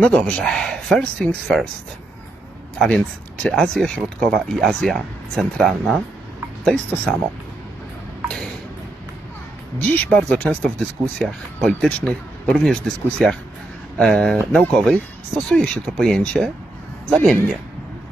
No dobrze, first things first. A więc, czy Azja Środkowa i Azja Centralna to jest to samo? Dziś bardzo często w dyskusjach politycznych, również w dyskusjach e, naukowych, stosuje się to pojęcie zamiennie.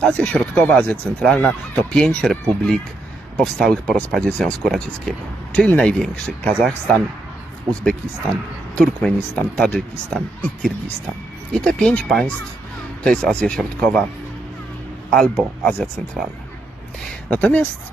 Azja Środkowa, Azja Centralna to pięć republik powstałych po rozpadzie Związku Radzieckiego, czyli największych: Kazachstan, Uzbekistan, Turkmenistan, Tadżykistan i Kirgistan. I te pięć państw to jest Azja Środkowa albo Azja Centralna. Natomiast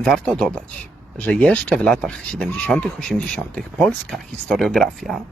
warto dodać, że jeszcze w latach 70., 80. polska historiografia,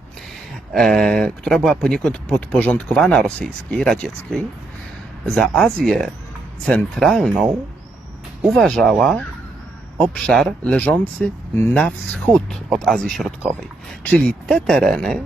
e, która była poniekąd podporządkowana rosyjskiej, radzieckiej, za Azję Centralną uważała obszar leżący na wschód od Azji Środkowej, czyli te tereny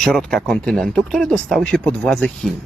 środka kontynentu, które dostały się pod władzę Chin,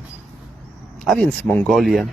a więc Mongolię,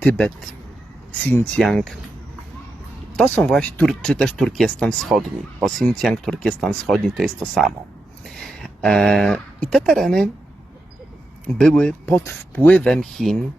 Tybet, Xinjiang. To są właśnie, czy też Turkestan Wschodni, bo Xinjiang, Turkestan Wschodni to jest to samo. E, I te tereny były pod wpływem Chin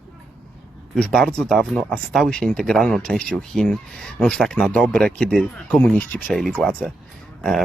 już bardzo dawno, a stały się integralną częścią Chin, no już tak na dobre, kiedy komuniści przejęli władzę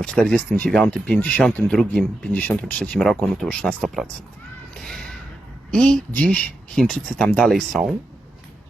w 49, 52, 53 roku, no to już na 100%. I dziś Chińczycy tam dalej są.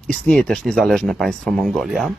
Istnieje też niezależne państwo Mongolia.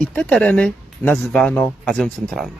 I te tereny nazywano Azją Centralną.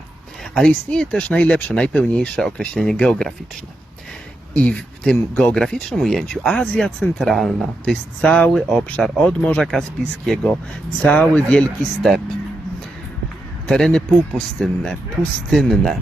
Ale istnieje też najlepsze, najpełniejsze określenie geograficzne. I w tym geograficznym ujęciu Azja Centralna to jest cały obszar od Morza Kaspijskiego, cały wielki step. Tereny półpustynne, pustynne,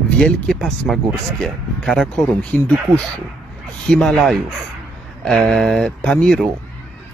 wielkie pasma górskie, Karakorum, Hindukuszu, Himalajów, e, Pamiru,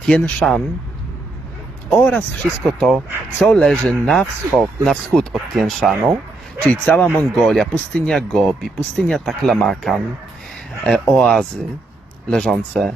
Tien Shan oraz wszystko to, co leży na wschód, na wschód od Tien Shanu, czyli cała Mongolia, pustynia Gobi, pustynia Taklamakan, e, oazy leżące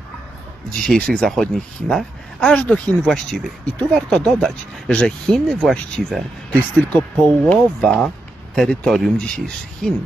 w dzisiejszych zachodnich Chinach, aż do Chin właściwych. I tu warto dodać, że Chiny właściwe to jest tylko połowa terytorium dzisiejszych Chin.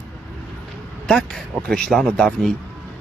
Tak określano dawniej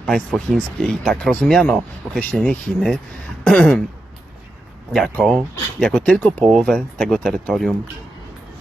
państwo chińskie i tak rozumiano określenie Chiny jako, jako tylko połowę tego terytorium,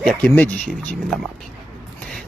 jakie my dzisiaj widzimy na mapie.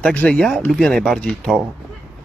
Także ja lubię najbardziej to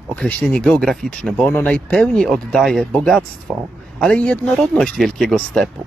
określenie geograficzne, bo ono najpełniej oddaje bogactwo, ale i jednorodność wielkiego stepu,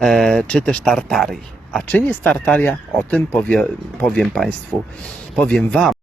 e, czy też Tartarii. A czym jest Tartaria? O tym powie, powiem Państwu, powiem Wam